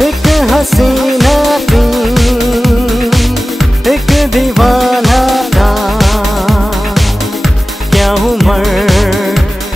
एक हसीना थी, एक दीवाना था। क्या उम्र,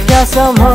क्या समा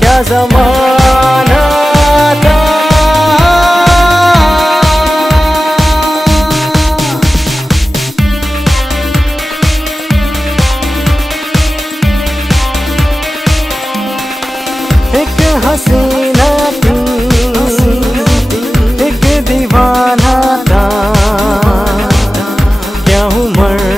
क्या जमाना था। एक हसीना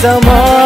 क्या जमाना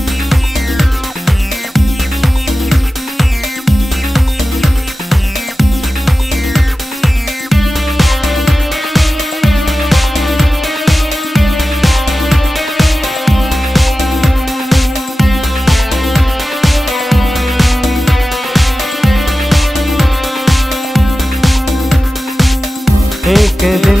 एक दिन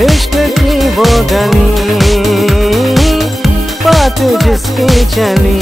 इश्क की वो गली बात जिसकी चली।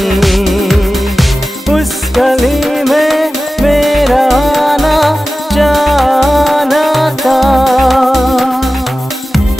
उस गली में मेरा आना जाना था।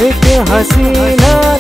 एक हसीना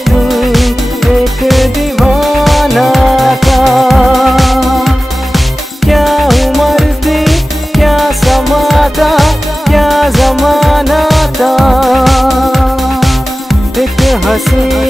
एक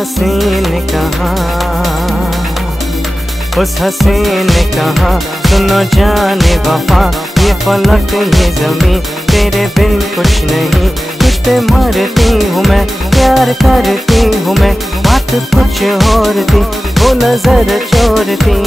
हसीन कहा, उस हसीन कहा, सुनो जाने वफा, ये फलक, ये जमी तेरे बिन कुछ नहीं तुझ पे मरती हूँ मैं, प्यार करती हूँ मैं, बात कुछ और थी, वो नज़र चोर थी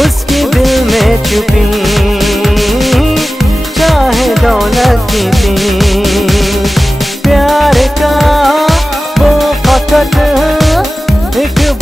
उसकी दिल में छुपी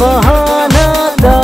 बहाना था।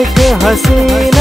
एक हसीन